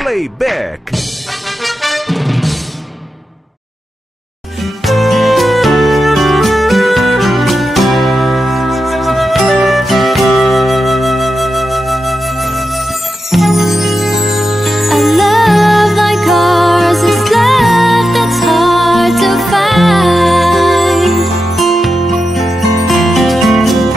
Playback.